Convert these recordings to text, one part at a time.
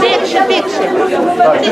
Більше, більше. Так, чути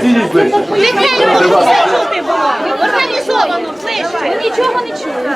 було. Організовано, ближче. Нічого не чую.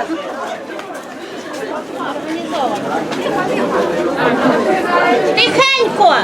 Тихенько!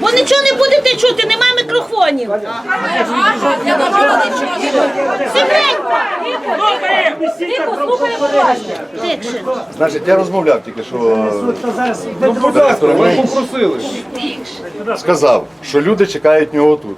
Бо нічого не будете чути, нема мікрофонів. Тихенько! Тихо, слухаємо уважно. Тихше. Значить, я розмовляв тільки що Ну, будь ласка, ви попросили. сказав, що люди чекають нього тут.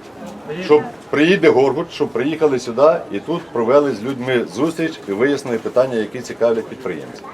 Щоб приїде Горгут, щоб приїхали сюди і тут провели з людьми зустріч і вияснили питання, які цікавлять підприємців.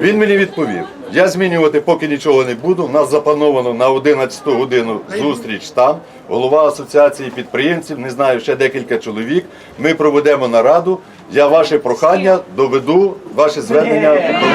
Він мені відповів: я змінювати поки нічого не буду. У нас заплановано на 11 годину зустріч там. Голова асоціації підприємців, не знаю, ще декілька чоловік. Ми проведемо нараду. Я ваше прохання доведу, ваше звернення доведу.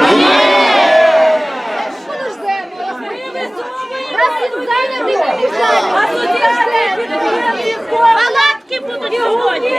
Палатки будуть сьогодні.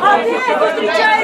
А де зустрічається в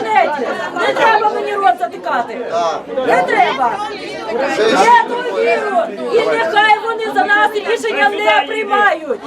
кабінеті. Не треба мені рот затикати. Не треба. Я довіру. І нехай вони за нас рішення не приймають.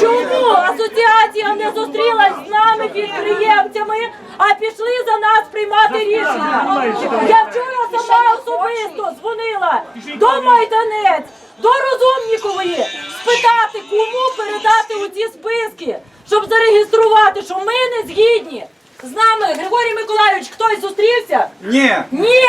Чому асоціація не зустрілась з нами підприємцями, а пішли за нас приймати рішення? Я вчора сама особисто дзвонила до Майданець, до Розумнікової, спитати, кому передати у ці списки, щоб зареєструвати, що ми не згідні. З нами Григорій Миколайович хтось зустрівся? Ні. Ні!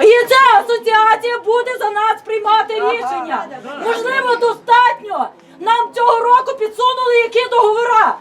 І ця асоціація буде за нас приймати рішення. Можливо, достатньо. Нам цього року підсунули які договора,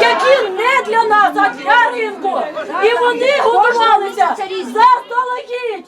які не для нас, а для ринку. І вони готувалися заздалегідь.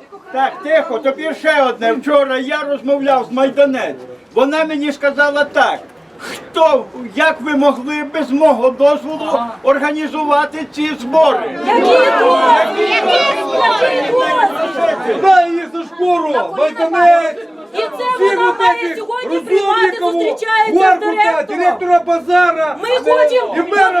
Так, тихо, тобі ще одне. Вчора я розмовляв з Майданець. Вона мені сказала так. Хто, як ви могли без мого дозволу організувати ці збори? Які збори? Які збори? Дай їх за шкуру! Майданець! І це вона має сьогодні приймати, зустрічається з директором. директора базара! Ми хочемо, І мера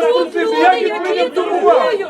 тут люди, які торгують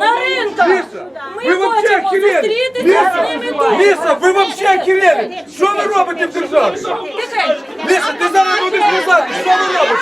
на ринках. Ліса, Ми ви вообще хочемо охерели! зустрітися з ними Ліса, тут. Ліса, ви вообще охерели! Що ви робите в державі? Тихенько. Ліса, ти зараз будеш сказати, що ви робите?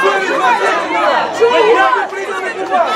Що ви робите? Чого? Не прийду до вас!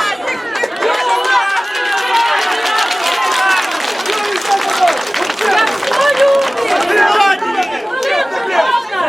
Хто люди?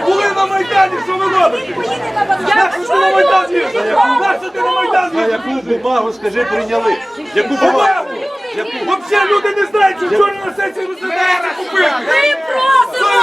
Були на Майдані, що ви робите? Нащо ти на Майдан їздиш? Нащо ти на Майдан А їздиш? Яку бумагу, скажи, прийняли? Яку Бумагу! Вообще люди не знають, що вчора на сесії розглядається купити! Ми просимо!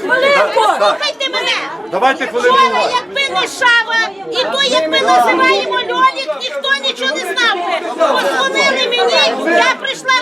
Хвилинку! Слухайте мене. Давайте хвилинку Вчора, якби не шава, і то, як ми називаємо Льолік, ніхто нічого не знав би. Позвонили мені, я прийшла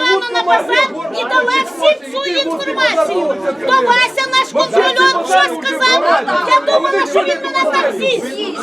рано і дала всім цю інформацію. То Вася, наш контрольор, що сказав, я думала, що він мене так з'їсть.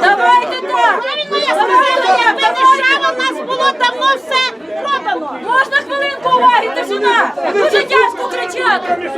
Давайте так! Правильно я сказала, не шава, в нас було давно все продано. Можна хвилинку уваги, тишина! Дуже тяжко кричати!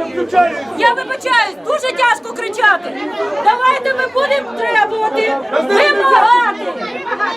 Я вибачаюсь, дуже тяжко кричати! Давайте ми будемо требувати, вимагати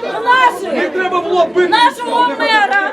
в наших, Треба було бити! нашого мера,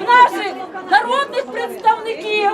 в наших народних представників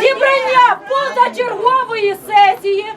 зібрання позачергової сесії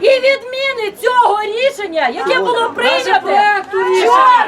і відміни цього рішення, яке було прийнято вчора.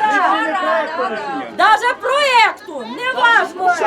Даже проекту, не важно що.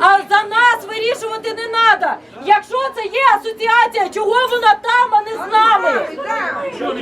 А за нас вирішувати не треба. Якщо це є асоціація, чого вона там, а не з нами?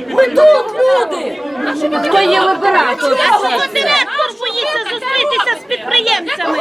Ми тут люди. Хто є вибирати? Директор боїться зустрітися з підприємцями?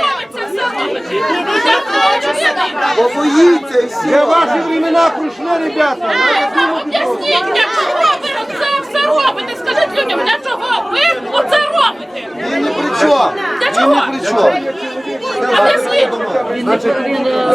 Бо боїться і всі. Де ваші времена пройшли, ребята? Об'ясніть, чого ви робите? Скажіть людям, для чого ви оце робите? Він ні при чому. Для чого? ні при чому. Об'ясніть.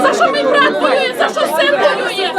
За що мій брат воює? За що син воює?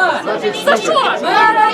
За що? Мера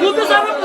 Люди зараз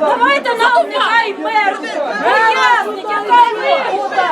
Давайте нам нехай мер, поясніть, яка вигода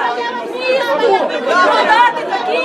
місту продати такі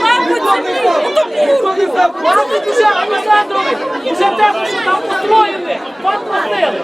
мабуть землі у топуру. Мабуть, уже Олександрові, уже те, що там построїли, вам платили.